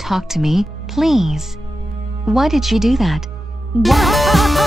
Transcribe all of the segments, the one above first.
talk to me, please. Why did she do that? Why?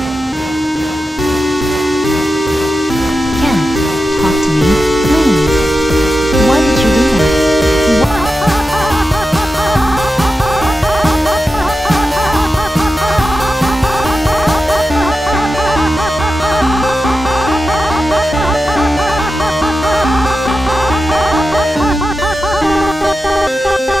Bye.